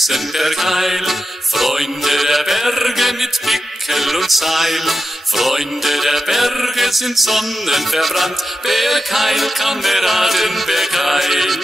grüßen Bergheil. Freunde der Berge mit Pickel und Seil. Freunde der Berge sind sonnenverbrannt. Bergheil, Kameraden, Bergheil.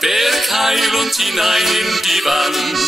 Bergheil und hinein in die Wand.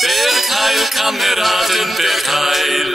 Bergheil, Kameraden, Bergheil.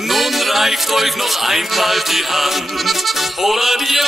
Nun reicht euch noch einmal die Hand. Hola, die,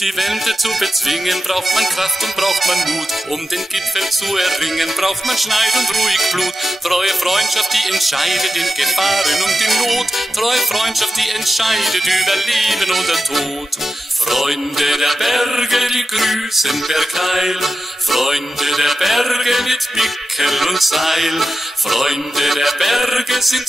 die Wände zu bezwingen, braucht man Kraft und braucht man Mut. Um den Gipfel zu erringen, braucht man Schneid und ruhig Blut. Treue Freundschaft, die entscheidet in Gefahren und in Not. Treue Freundschaft, die entscheidet über Leben oder Tod. Freunde der Berge, die grüßen Bergheil. Freunde der Berge mit Pickel und Seil. Freunde der Berge sind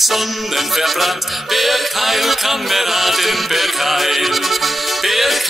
sonnenverbrannt. Bergheil, Kameraden, Bergheil.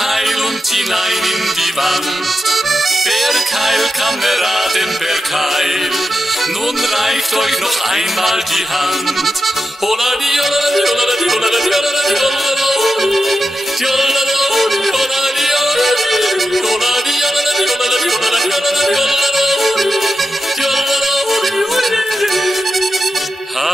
Bergheil und hinein in die Wand. Bergheil, Kameraden, Bergheil. Nun reicht euch noch einmal die Hand. Hola di, hola di,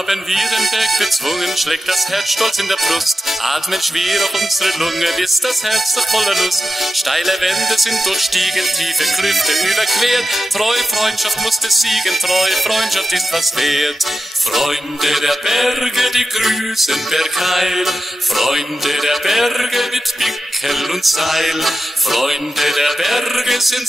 Haben wir den Berg bezwungen, schlägt das Herz stolz in der Brust. Atmen schwer auf unsere Lunge, ist das Herz doch voller Lust. Steile Wände sind durchstiegen, tiefe Klüfte überquert. Treue Freundschaft musste siegen, treue Freundschaft ist was wert. Freunde der Berge, die grüßen Bergheil. Freunde der Berge mit Pickel und Seil. Freunde der Berge sind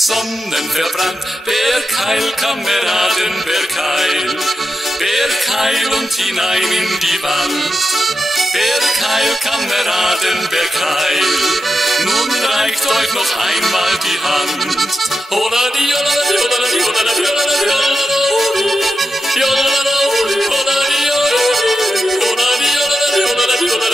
sonnenverbrannt. Bergheil, Kameraden, Bergheil. Bergheil und hinein in die Wand. Bergheil, Kameraden, Bergheil. Nun reicht euch noch einmal die Hand.